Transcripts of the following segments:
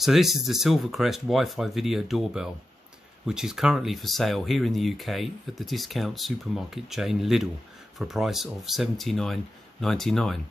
So this is the Silvercrest Wi-Fi video doorbell, which is currently for sale here in the UK at the discount supermarket chain Lidl for a price of $79.99.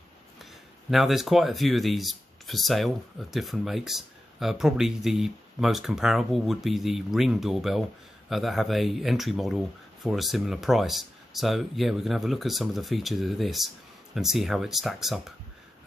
Now there's quite a few of these for sale of different makes. Uh, probably the most comparable would be the Ring doorbell uh, that have a entry model for a similar price. So yeah, we're going to have a look at some of the features of this and see how it stacks up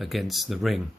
against the Ring.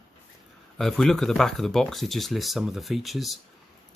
Uh, if we look at the back of the box, it just lists some of the features.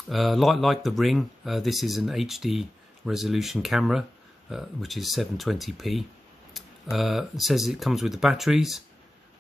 Uh, like, like the Ring, uh, this is an HD resolution camera, uh, which is 720p. Uh, it says it comes with the batteries,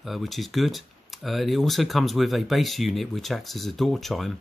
uh, which is good. it also comes with a base unit, which acts as a door chime.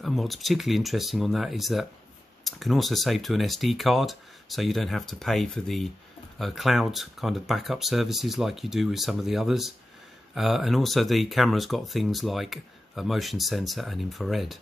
And what's particularly interesting on that is that it can also save to an SD card, so you don't have to pay for the cloud kind of backup services like you do with some of the others. Uh, and also the camera's got things like a motion sensor and infrared.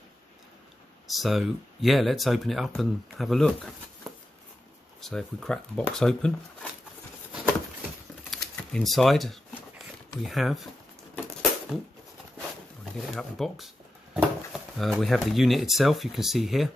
So yeah, let's open it up and have a look. So if we crack the box open, inside we have, oh, get it out of the box. Uh, we have the unit itself, you can see here.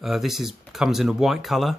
Uh, this is comes in a white colour,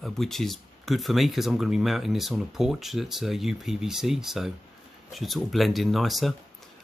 uh, which is good for me because I'm going to be mounting this on a porch that's UPVC, so should sort of blend in nicer.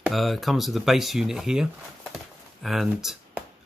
Uh, comes with a base unit here and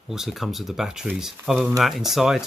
also comes with the batteries. Other than that, inside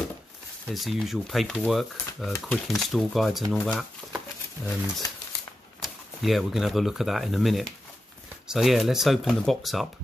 there's the usual paperwork, uh, quick install guides and all that. And yeah, we're going to have a look at that in a minute. So yeah, let's open the box up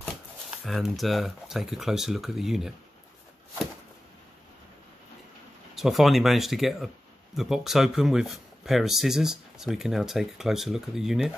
and uh, take a closer look at the unit. So I finally managed to get a, the box open with a pair of scissors so we can now take a closer look at the unit.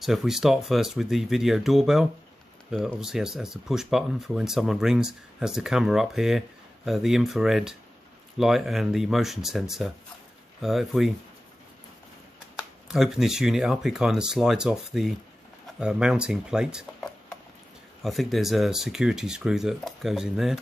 So if we start first with the video doorbell, uh, obviously has, has, the push button for when someone rings, has the camera up here, uh, the infrared light and the motion sensor. Uh, if we open this unit up, it kind of slides off the uh, mounting plate. I think there's a security screw that goes in there.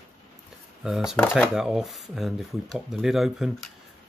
Uh, so we'll take that off and if we pop the lid open,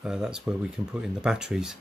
uh, that's where we can put in the batteries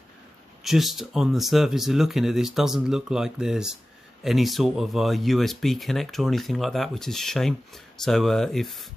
just on the surface of looking at this doesn't look like there's any sort of a USB connector or anything like that, which is a shame. So uh, if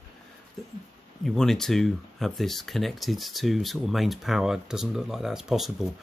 you wanted to have this connected to sort of mains power, it doesn't look like that's possible.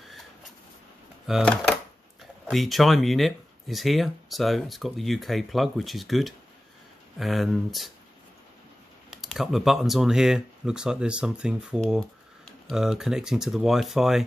Um, the chime unit is here, so it's got the UK plug, which is good, and a couple of buttons on here. Looks like there's something for uh, connecting to the Wi-Fi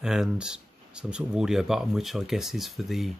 and some sort of audio button which I guess is for the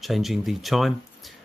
changing the chime.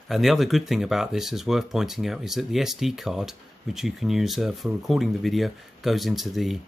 And the other good thing about this is worth pointing out is that the SD card which you can use uh, for recording the video goes into the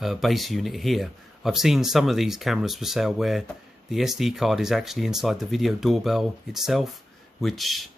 uh, base unit here. I've seen some of these cameras for sale where the SD card is actually inside the video doorbell itself which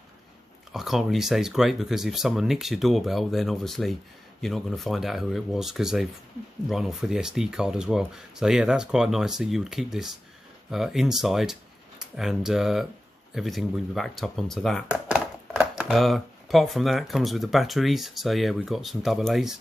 I can't really say is great because if someone nicks your doorbell then obviously you're not going to find out who it was because they've run off with the SD card as well. So yeah, that's quite nice that you would keep this uh, inside and uh, everything will be backed up onto that. Uh, apart from that, comes with the batteries. So yeah, we've got some double A's.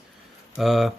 Uh,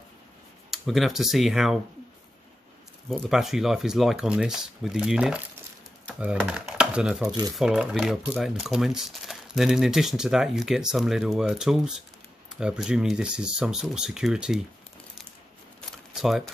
we're going to have to see how what the battery life is like on this with the unit. Um, I don't know if I'll do a follow-up video. I'll put that in the comments. Then in addition to that, you get some little uh, tools. Uh, presumably this is some sort of security type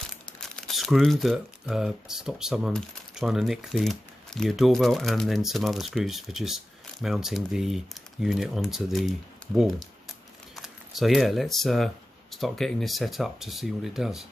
screw that uh, stops someone trying to nick the your doorbell and then some other screws for just mounting the unit onto the wall. So yeah, let's uh, start getting this set up to see what it does.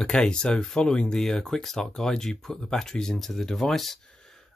Okay, so following the uh, quick start guide, you put the batteries into the device,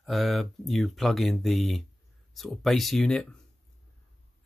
uh, you plug in the sort of base unit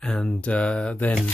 and uh, then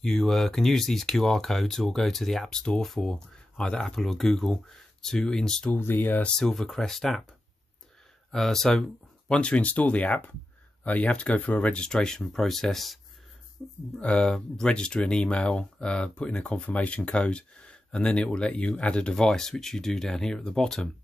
you uh, can use these QR codes or go to the App Store for either Apple or Google to install the uh, Silvercrest app. Uh, so once you install the app, uh, you have to go through a registration process, uh, register an email, put in a confirmation code, and then it will let you add a device, which you do down here at the bottom.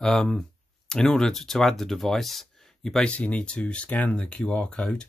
Um, in order to, to add the device, you basically need to scan the QR code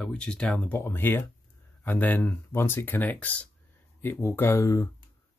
uh, which is down the bottom here. And then once it connects, it will go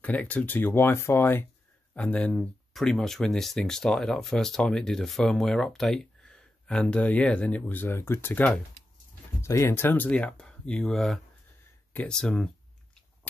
connect to, to your Wi-Fi. And then pretty much when this thing started up first time, it did a firmware update. And uh, yeah, then it was uh, good to go. So yeah, in terms of the app, you uh, get some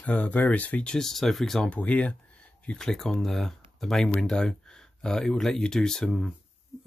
uh, various features. So for example here, if you click on the, the main window, uh, it would let you do some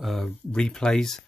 replays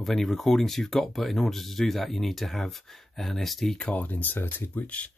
of any recordings you've got. But in order to do that, you need to have an SD card inserted, which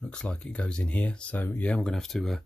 looks like it goes in here. So yeah, I'm going to have to uh,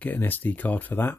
get an SD card for that.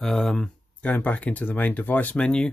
Um, going back into the main device menu,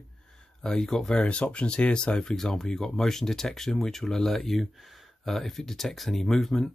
uh, you've got various options here. So for example, you've got motion detection, which will alert you uh, if it detects any movement.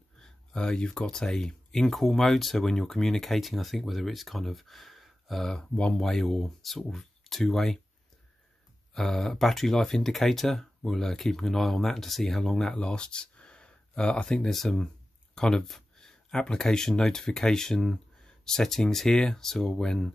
Uh, you've got a in-call mode. So when you're communicating, I think whether it's kind of uh, one way or sort of two way. Uh, battery life indicator, we'll uh, keep an eye on that to see how long that lasts. I think there's some kind of application notification settings here. So when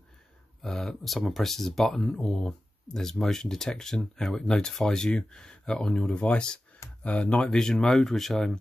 uh, someone presses a button or there's motion detection, how it notifies you uh, on your device. Uh, night vision mode, which I'm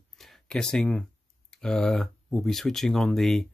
guessing uh, will be switching on the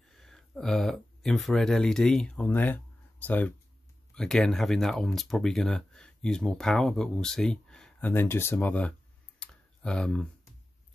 uh, infrared LED on there. So again, having that on is probably going to use more power, but we'll see. And then just some other um,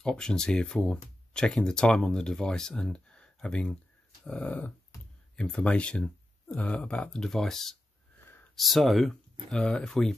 options here for checking the time on the device and having uh, information uh, about the device. So uh, if we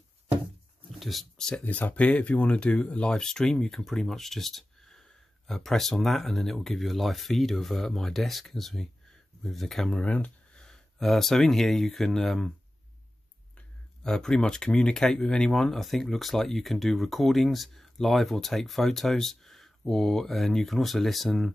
just set this up here, if you want to do a live stream, you can pretty much just uh, press on that and then it will give you a live feed of my desk as we move the camera around. Uh, so in here you can um, uh, pretty much communicate with anyone. I think looks like you can do recordings live or take photos or and you can also listen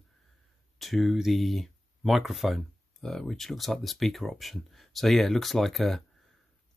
to the microphone uh, which looks like the speaker option. So yeah, it looks like uh,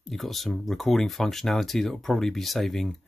you've got some recording functionality that will probably be saving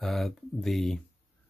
uh, the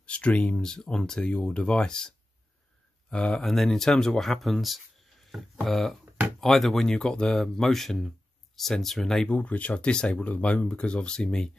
streams onto your device. Uh, and then in terms of what happens, uh, either when you've got the motion sensor enabled, which I've disabled at the moment because obviously me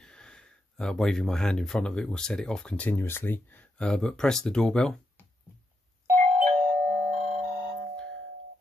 uh, waving my hand in front of it will set it off continuously, but press the doorbell.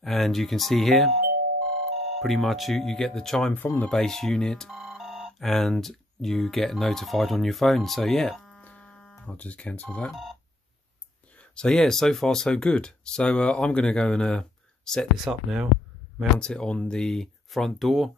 And you can see here pretty much you, you get the chime from the base unit and you get notified on your phone. So yeah I'll just cancel that. So yeah so far so good. So uh, I'm gonna go and uh, set this up now mount it on the front door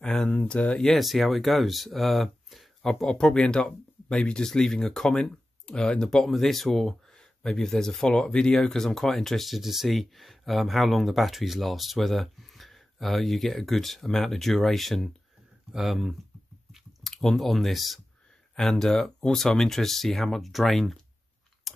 and uh, yeah see how it goes uh, I'll, I'll, probably end up maybe just leaving a comment uh, in the bottom of this or maybe if there's a follow-up video because I'm quite interested to see um, how long the batteries last, whether uh, you get a good amount of duration um, on on this, and uh, also I'm interested to see how much drain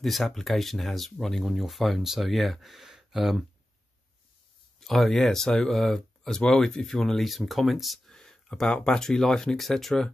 this application has running on your phone. So yeah, um, oh yeah. So uh, as well, if if you want to leave some comments about battery life and etc.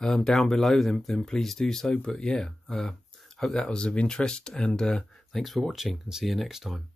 Um, down below, then then please do so. But yeah, uh, Hope that was of interest and uh, thanks for watching and see you next time.